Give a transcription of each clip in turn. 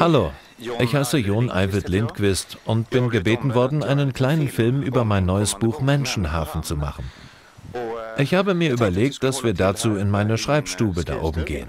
Hallo, ich heiße Jon Eivind Lindquist und bin gebeten worden, einen kleinen Film über mein neues Buch Menschenhafen zu machen. Ich habe mir überlegt, dass wir dazu in meine Schreibstube da oben gehen.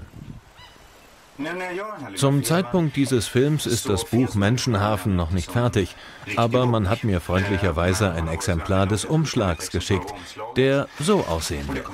Zum Zeitpunkt dieses Films ist das Buch Menschenhafen noch nicht fertig, aber man hat mir freundlicherweise ein Exemplar des Umschlags geschickt, der so aussehen wird.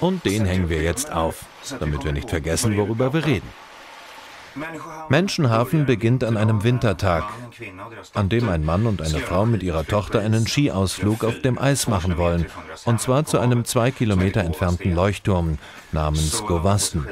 Und den hängen wir jetzt auf, damit wir nicht vergessen, worüber wir reden. Menschenhafen beginnt an einem Wintertag, an dem ein Mann und eine Frau mit ihrer Tochter einen Skiausflug auf dem Eis machen wollen, und zwar zu einem zwei Kilometer entfernten Leuchtturm namens Govasten.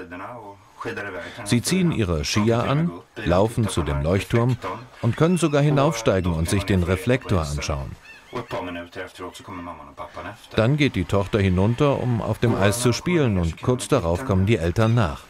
Sie ziehen ihre Skier an, laufen zu dem Leuchtturm und können sogar hinaufsteigen und sich den Reflektor anschauen. Dann geht die Tochter hinunter, um auf dem Eis zu spielen, und kurz darauf kommen die Eltern nach.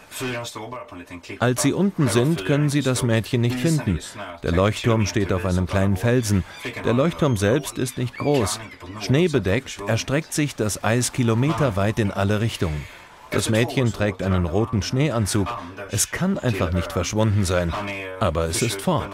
Als sie unten sind, können sie das Mädchen nicht finden. Der Leuchtturm steht auf einem kleinen Felsen. Der Leuchtturm selbst ist nicht groß. Schneebedeckt erstreckt sich das Eis kilometerweit in alle Richtungen. Das Mädchen trägt einen roten Schneeanzug. Es kann einfach nicht verschwunden sein, aber es ist fort.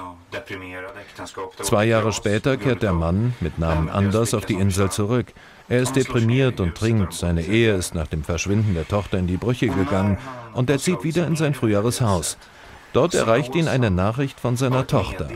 Zwei Jahre später kehrt der Mann mit Namen Anders auf die Insel zurück. Er ist deprimiert und trinkt, seine Ehe ist nach dem Verschwinden der Tochter in die Brüche gegangen und er zieht wieder in sein früheres Haus. Dort erreicht ihn eine Nachricht von seiner Tochter.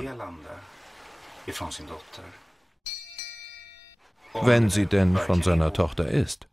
Wenn sie denn von seiner Tochter ist.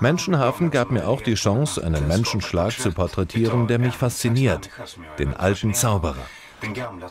Menschenhafen gab mir auch die Chance, einen Menschenschlag zu porträtieren, der mich fasziniert, den alten Zauberer.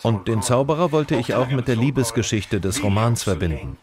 Und den Zauberer wollte ich auch mit der Liebesgeschichte des Romans verbinden.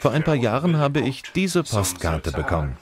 Vor ein paar Jahren habe ich diese Postkarte bekommen.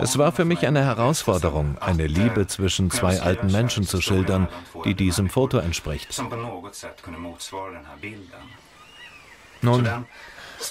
Es war für mich eine Herausforderung, eine Liebe zwischen zwei alten Menschen zu schildern, die diesem Foto entspricht. Nun,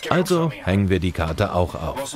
also hängen wir die Karte auch auf.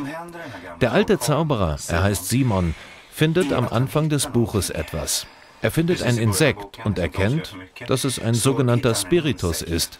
Der alte Zauberer, er heißt Simon, findet am Anfang des Buches etwas. Er findet ein Insekt und erkennt, dass es ein sogenannter Spiritus ist,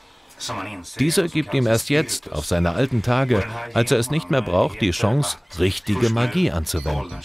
dieser gibt ihm erst jetzt, auf seine alten Tage, als er es nicht mehr braucht, die Chance, richtige Magie anzuwenden.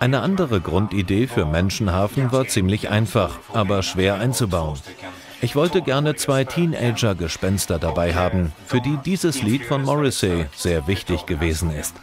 Eine andere Grundidee für Menschenhafen war ziemlich einfach, aber schwer einzubauen. Ich wollte gerne zwei Teenager-Gespenster dabei haben, für die dieses Lied von Morrissey sehr wichtig gewesen ist.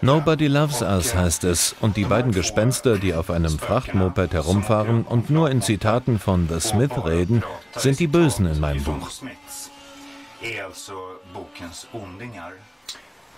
Nobody Loves Us heißt es, und die beiden Gespenster, die auf einem Frachtmoped herumfahren und nur in Zitaten von The Smith reden, sind die Bösen in meinem Buch.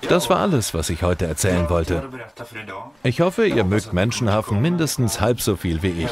Das war alles, was ich heute erzählen wollte. Ich hoffe, ihr mögt Menschenhafen mindestens halb so viel wie ich.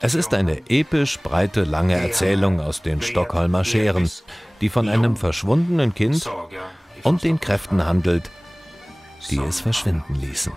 Es ist eine episch breite, lange Erzählung aus den Stockholmer Scheren, die von einem verschwundenen Kind und den Kräften handelt, die es verschwinden ließen.